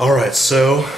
Alright, so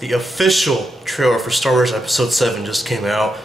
the official trailer for Star Wars Episode 7 just came out,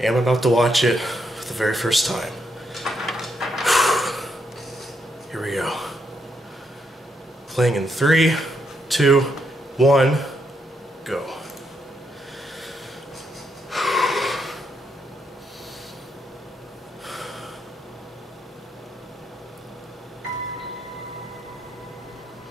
and I'm about to watch it for the very first time. Here we go. Playing in three, two, one, go.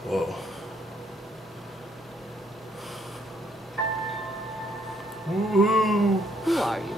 Whoa. Woohoo! Who are you?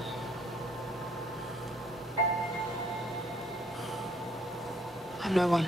I'm no one.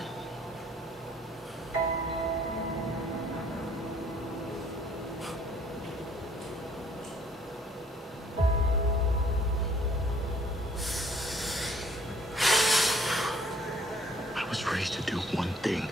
I was raised to do one thing.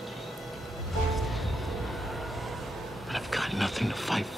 But I've got nothing to fight for.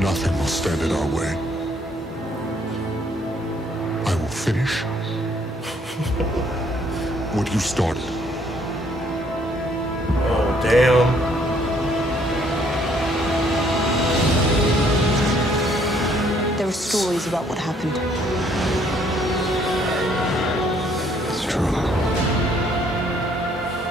Nothing will stand in our way. I will finish what you started. Oh, damn. There are stories about what happened.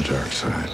The dark side.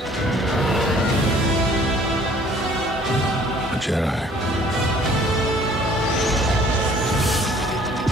A Jedi.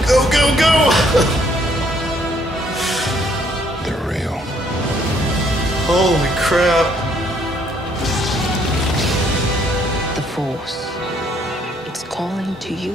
Go, go, go! They're real. Holy crap. The Force. It's calling to you.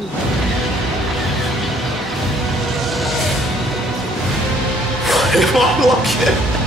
Am I looking?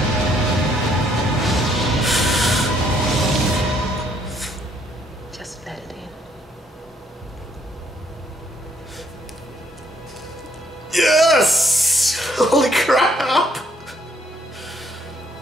Yes! Holy crap!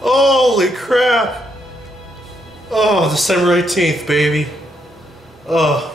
Holy crap! Oh, December 18th, baby. Oh,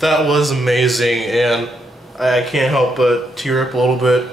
that was amazing, and I can't help but tear up a little bit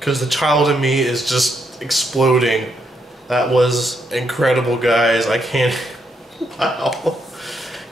because the child in me is just exploding. That was incredible, guys. I can't. Wow.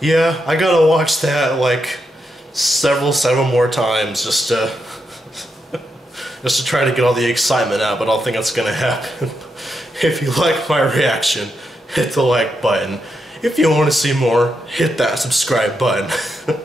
Yeah, I gotta watch that like several, several more times just to just to try to get all the excitement out, but I don't think that's gonna happen. if you like my reaction, hit the like button. If you want to see more, hit that subscribe button.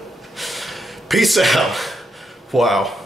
Peace out. Wow.